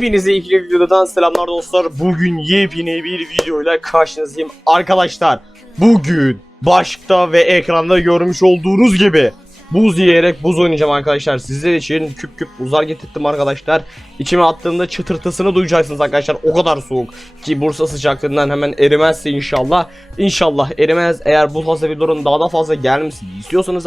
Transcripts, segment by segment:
Hepinize ilgili videodan selamlar dostlar. Bugün yepyeni bir videoyla karşınızdayım. Arkadaşlar bugün başta ve ekranda görmüş olduğunuz gibi buz yiyerek buz oynayacağım arkadaşlar. Sizler için küp küp buzlar getirdim arkadaşlar. İçime attığımda çıtırtısını duyacaksınız arkadaşlar. O kadar soğuk ki Bursa sıcaklığından hemen erimezse inşallah. İnşallah erimez. Eğer bu tarz videoların daha da fazla gelmesini istiyorsanız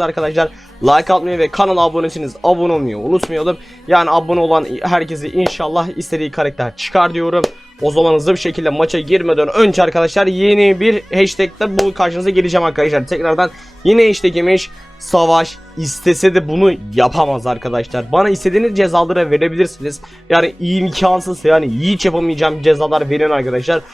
arkadaşlar like atmayı ve kanala abonesiniz abone olmayı unutmayalım. Yani abone olan herkese inşallah istediği karakter çıkar diyorum. O zaman hızlı bir şekilde maça girmeden önce arkadaşlar yeni bir hashtag'te bu karşınıza geleceğim arkadaşlar. Tekrardan yeni hashtag imiş. Savaş istese de bunu yapamaz arkadaşlar. Bana istediğiniz cezaları verebilirsiniz. Yani imkansız yani hiç yapamayacağım cezalar verin arkadaşlar.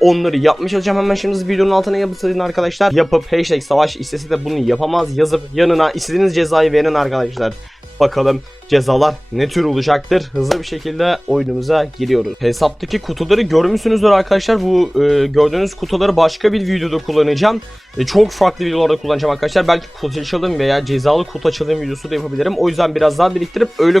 Onları yapmış olacağım. Hemen şimdi videonun altına yapıştırın arkadaşlar. Yapıp hashtag savaş istese de bunu yapamaz yazıp yanına istediğiniz cezayı verin arkadaşlar. Bakalım cezalar ne tür olacaktır. Hızlı bir şekilde oyunumuza giriyoruz. Hesaptaki kutuları görmüşsünüzdür arkadaşlar. Bu e, gördüğünüz kutuları başka bir videoda kullanacağım. E, çok farklı videolarda kullanacağım arkadaşlar. Belki kutu açılım veya cezalı kutu açılım videosu da yapabilirim. O yüzden biraz daha biriktirip öyle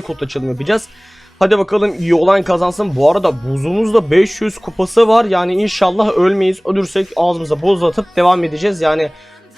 kutu açılım yapacağız. Hadi bakalım iyi olan kazansın. Bu arada buzumuzda 500 kupası var. Yani inşallah ölmeyiz. Ölürsek ağzımıza buz atıp devam edeceğiz. Yani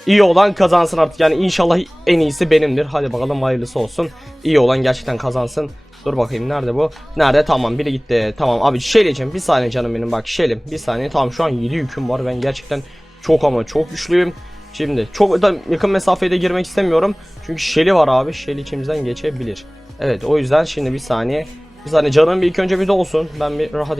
iyi olan kazansın artık. Yani inşallah en iyisi benimdir. Hadi bakalım hayırlısı olsun. İyi olan gerçekten kazansın. Dur bakayım nerede bu? Nerede? Tamam biri gitti. Tamam abi Şeli'cim bir saniye canım benim bak Şelim bir saniye. Tamam şu an 7 yüküm var. Ben gerçekten çok ama çok güçlüyüm. Şimdi çok da yakın mesafeye de girmek istemiyorum. Çünkü Şeli var abi. Şeli içimizden geçebilir. Evet o yüzden şimdi bir saniye. Bir saniye canım bir ilk önce bir de olsun. Ben bir rahat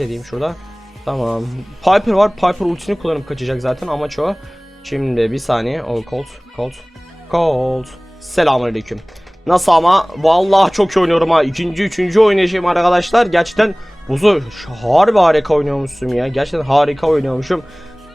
edeyim şurada. Tamam. Piper var. Piper ultisini kullanıp kaçacak zaten amaç o. Şimdi bir saniye. O Colt, Colt, Colt. Selamünaleyküm. Nasıl ama? Vallahi çok iyi oynuyorum ha. İkinci, üçüncü oynayışım arkadaşlar. Gerçekten buzu harbi harika oynuyormuşum ya. Gerçekten harika oynuyormuşum.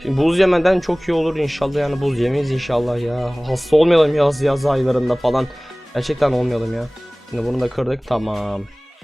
Şimdi buz yemeden çok iyi olur inşallah yani buz yemeyiz inşallah ya. Hasta olmayalım yaz yaz aylarında falan. Gerçekten olmayalım ya. Şimdi bunu da kırdık tamam.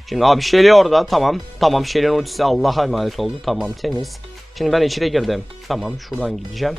Şimdi abi Shelly orada tamam. Tamam Shelly'nin ultisi Allah'a emanet oldu. Tamam temiz. Şimdi ben içeri girdim. Tamam şuradan gideceğim.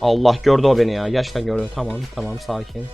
Allah gördü o beni ya. Gerçekten gördü. Tamam tamam sakin.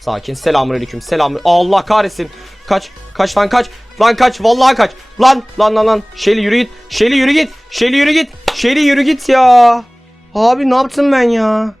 Sakin. Selamünaleyküm. Selam. Allah kahretsin. Kaç. Kaç lan kaç. Lan kaç. Vallahi kaç. Lan lan lan lan. Shelly yürü git. Shelly yürü git. Shelly yürü git. Shelly yürü git ya. Abi ne yaptım ben ya?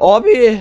Abi.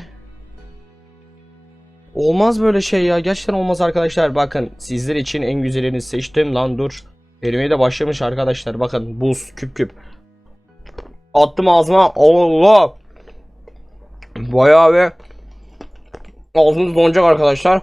Olmaz böyle şey ya. Gerçekten olmaz arkadaşlar. Bakın sizler için en güzelini seçtim lan dur. Erimeye de başlamış arkadaşlar. Bakın buz küp küp. Attım ağzıma. Allah. Bayağı ve ağzınız donacak arkadaşlar.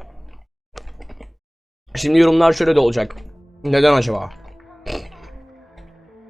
Şimdi yorumlar şöyle de olacak. Neden acaba?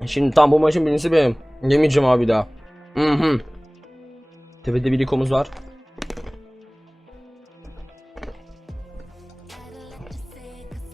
Şimdi tam bu maçın birincisi benim. Yemeyeceğim abi daha. Hı hı. Tepede bir ikomuz var.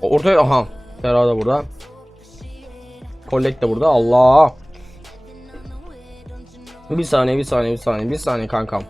Ortaya aha. Ferah da burada. Collect de burada. Allah. Bir saniye bir saniye bir saniye bir saniye kankam.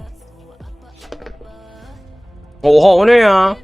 Oha o ne ya?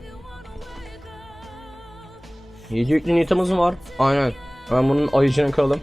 7 yüklü niyetimizin var. Aynen. Ben bunun ayıcını kıralım.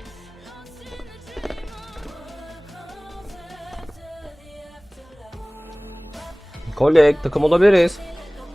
Collect takım olabiliriz.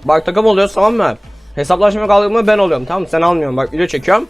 Bak takım oluyoruz tamam mı? Hesaplaşma kaldığımda ben oluyorum tamam mı? Sen almıyorsun bak video çekiyorum.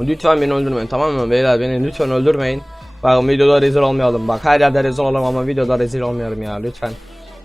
Lütfen beni öldürmeyin tamam mı beyler beni lütfen öldürmeyin. Bakın videoda rezil olmayalım bak her yerde rezil olalım ama videoda rezil olmayalım ya lütfen.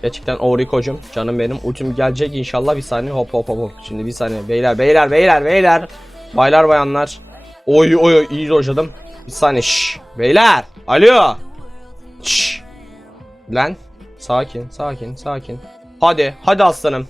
Gerçekten Oriko'cum canım benim ultim gelecek inşallah bir saniye hop hop hop. Şimdi bir saniye beyler beyler beyler beyler. Baylar bayanlar. Oy oy oy iyi hocadım. Bir saniye şş. Beyler. Alo. Şş. Lan. Sakin sakin sakin. Hadi hadi aslanım.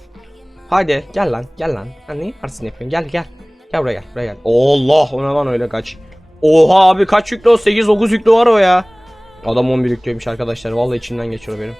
Hadi gel lan gel lan. Ha, ne yaparsın yapıyorsun gel gel. Gel buraya gel buraya gel. Allah o ne lan öyle kaç. Oha abi kaç yüklü o 8 9 yüklü var o ya. Adam 11 yüklüymüş arkadaşlar. Vallahi içinden geçiyor benim.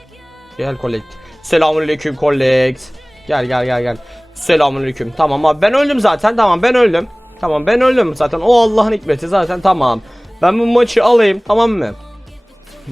Gel collect. Selamünaleyküm collect. Gel gel gel gel. Selamünaleyküm. Tamam abi ben öldüm zaten. Tamam ben öldüm. Tamam ben öldüm zaten. O Allah'ın hikmeti zaten tamam. Ben bu maçı alayım tamam mı?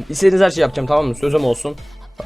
İstediğiniz her şey yapacağım tamam mı? Sözüm olsun.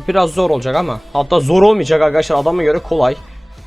Biraz zor olacak ama. Hatta zor olmayacak arkadaşlar. Adama göre kolay.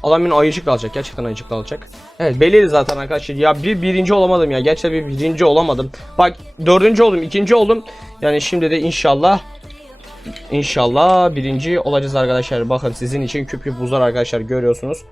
Adam beni ayıcıkla alacak. Gerçekten ayıcıkla alacak. Evet belliydi zaten arkadaşlar. Ya bir birinci olamadım ya. Gerçekten bir birinci olamadım. Bak dördüncü oldum. ikinci oldum. Yani şimdi de inşallah İnşallah birinci olacağız arkadaşlar. Bakın sizin için küp küp buzlar arkadaşlar görüyorsunuz.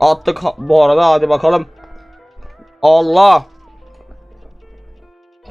Attık bu arada hadi bakalım. Allah.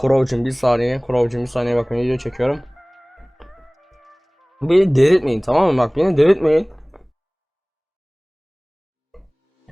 Crow'cum bir saniye. Crow'cum bir saniye bakın video çekiyorum. Beni delirtmeyin tamam mı? Bak beni delirtmeyin.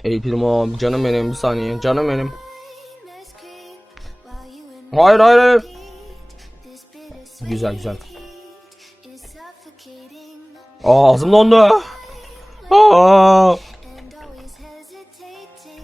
Ey primo canım benim bir saniye canım benim. Hayır hayır hayır. Güzel güzel. Aa, ağzım dondu. Aa.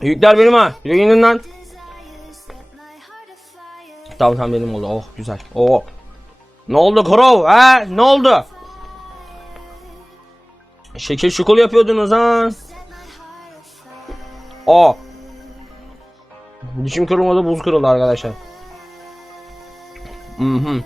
Yükler benim ha. Yürü gidin lan. Tamam tamam benim oldu. Oh güzel. Oh. Ne oldu Crow? Ha? Ne oldu? Şekil şukul yapıyordunuz ha. Aa. Dişim kırılmadı buz kırıldı arkadaşlar. Mhm.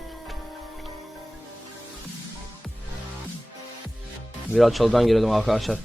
Biraz çalıdan girdim arkadaşlar.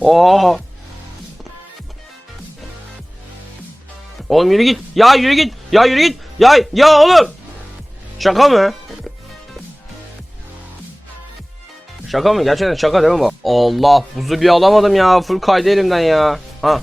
Oo. Oğlum yürü git. Ya yürü git. Ya yürü git. Ya ya oğlum. Şaka mı? Şaka mı? Gerçekten şaka değil mi bu? Allah buzu bir alamadım ya. Full kaydı elimden ya. Ha.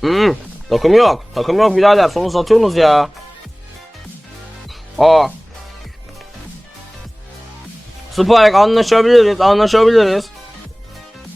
Hmm. Takım yok. Takım yok birader. Sonu satıyorsunuz ya. Aa. Spike anlaşabiliriz. Anlaşabiliriz.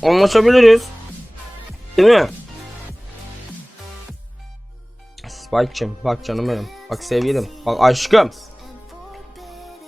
Anlaşabiliriz. Değil mi? Spike'cim bak canım benim. Bak sevgilim. Bak aşkım.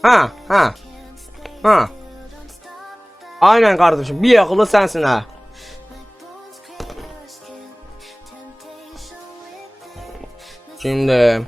Ha ha. Ha. Aynen kardeşim. Bir akıllı sensin ha. Şimdi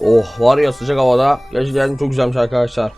Oh var ya sıcak havada gerçekten çok güzelmiş arkadaşlar.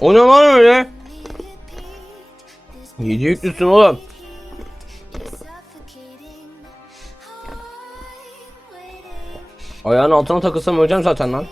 O ne lan öyle? Yedi yüklüsün oğlum. Ayağın altına takılsam öleceğim zaten lan.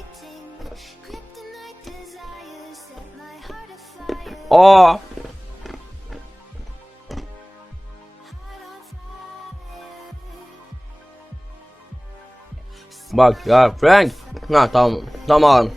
Aa. Bak ya Frank. Ha tamam. Tamam.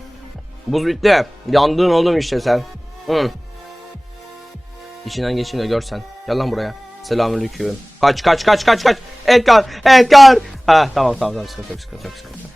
Buz bitti. Yandın oğlum işte sen. Hı. İçinden geçeyim de görsen. Gel lan buraya. Selamünaleyküm. Kaç kaç kaç kaç kaç. Edgar Edgar. Ha tamam tamam tamam sıkıntı yok sıkıntı yok sıkıntı yok.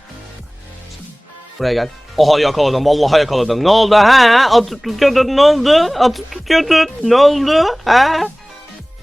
Buraya gel. Aha yakaladım vallahi yakaladım. Ne oldu ha? Atıp tutuyordun ne oldu? Atıp tutuyordun ne oldu? Ha?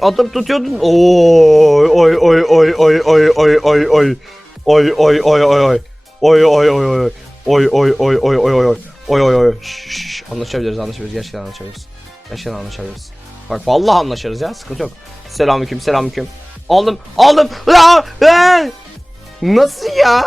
Atıp tutuyordun. Oy oy oy oy oy oy oy oy oy. Oy oy oy oy oy. Oy oy oy oy. Oy oy oy oy oy oy. Oy oy oy. Şşş anlaşabiliriz anlaşabiliriz gerçekten anlaşabiliriz. Gerçekten anlaşabiliriz. Bak vallahi anlaşırız ya sıkıntı yok. Selamünaleyküm selamünaleyküm. Aldım aldım. Nasıl ya?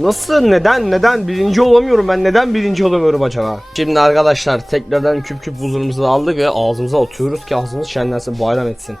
Nasıl neden neden birinci olamıyorum ben neden birinci olamıyorum acaba? Şimdi arkadaşlar tekrardan küp küp buzlarımızı aldık ve ağzımıza atıyoruz ki ağzımız şenlensin bayram etsin.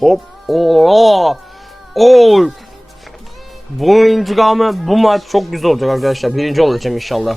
Hop oo oo bunun intikamı bu maç çok güzel olacak arkadaşlar birinci olacağım inşallah.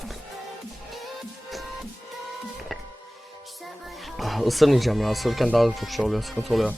Ah, ısırmayacağım ya ısırırken daha da çok şey oluyor sıkıntı oluyor.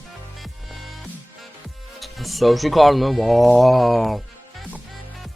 Sörfü kar mı? Wow.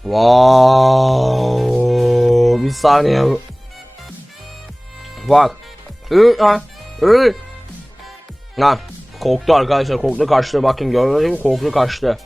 Wow. Bir saniye. Bak. Ha, ü. Ha, korktu arkadaşlar korktu kaçtı bakın gördüğünüz gibi korktu kaçtı.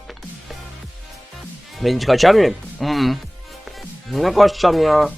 Ben hiç kaçar mıyım? Hı -hı. Ne kaçacağım ya?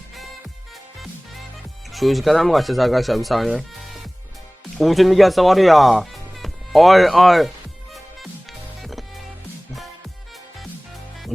Şu yüzüklerden mi kaçacağız arkadaşlar bir saniye. Ultim bir gelse var ya. Ay ay.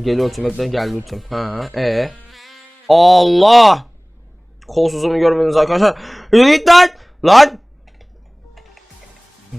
Geliyor ultimate'den geldi ultim. Ha, e. Allah! Kolsuzumu görmediniz arkadaşlar. Yürü git lan! Lan!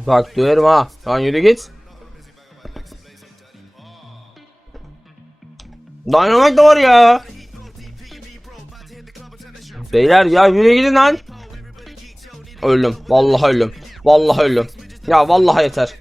Bak döverim ha. Lan yürü git. Dynamite de var ya. Beyler ya yürü gidin lan. Öldüm. Vallahi öldüm. Vallahi öldüm. Ya vallahi yeter.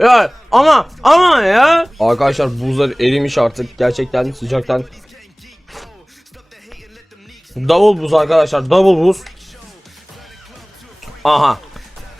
Ya ama ama ya. Arkadaşlar buzlar erimiş artık gerçekten sıcaktan. Double buz arkadaşlar double buz. Aha.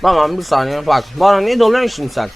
Tamam bir saniye bak bana ne doluyorsun şimdi sen?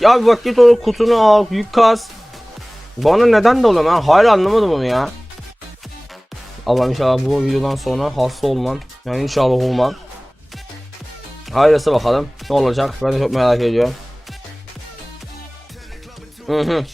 Ya bir vakit o kutunu al yük kas. Bana neden doluyor ben hala anlamadım onu ya. Allah inşallah bu videodan sonra hasta olmam. Yani inşallah olmam. Hayırlısı bakalım. Ne olacak? Ben de çok merak ediyorum. Hı hı.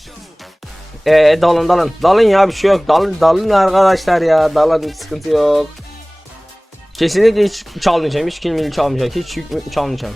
Ee dalın dalın. Dalın ya bir şey yok. Dalın dalın arkadaşlar ya. Dalın sıkıntı yok. Kesinlikle hiç çalmayacağım. Hiç kilmili çalmayacağım. Hiç yük çalmayacağım.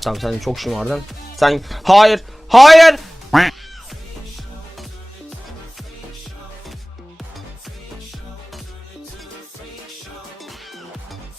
Tamam sen çok şımardın. Sen hayır. Hayır.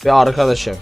Ve arkadaşım.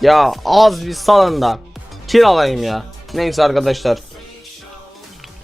Ya az bir salın da kiralayayım ya. Neyse arkadaşlar.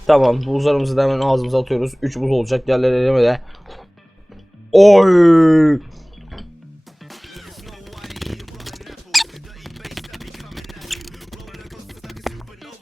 Tamam buzlarımızı da hemen ağzımıza atıyoruz. 3 buz olacak diğerleri eleme de. Oy.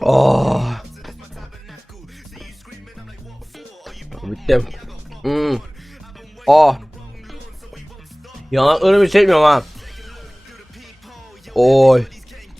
Ah. Bittim. Hmm. Ah. Yanaklarımı hissetmiyorum ha. Oy.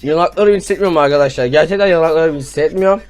Yanaklarımı hissetmiyorum arkadaşlar. Gerçekten yanaklarımı hissetmiyorum.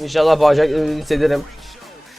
İnşallah bacaklarımı hissederim.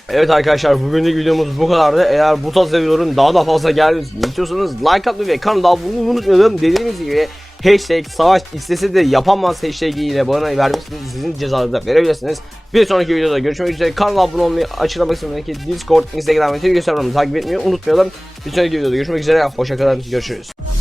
Evet arkadaşlar bugünkü videomuz bu kadardı. Eğer bu tarz videoların daha da fazla gelmesini istiyorsanız like atmayı ve kanala abone olmayı unutmayalım. Dediğimiz gibi hashtag savaş istese de yapamaz hashtag ile bana vermişsiniz. Sizin cezaları da verebilirsiniz. Bir sonraki videoda görüşmek üzere. Kanala abone olmayı açıklama kısmındaki Discord, Instagram ve Twitter hesaplarımı takip etmeyi unutmayalım. Bir sonraki videoda görüşmek üzere. Hoşçakalın. Görüşürüz.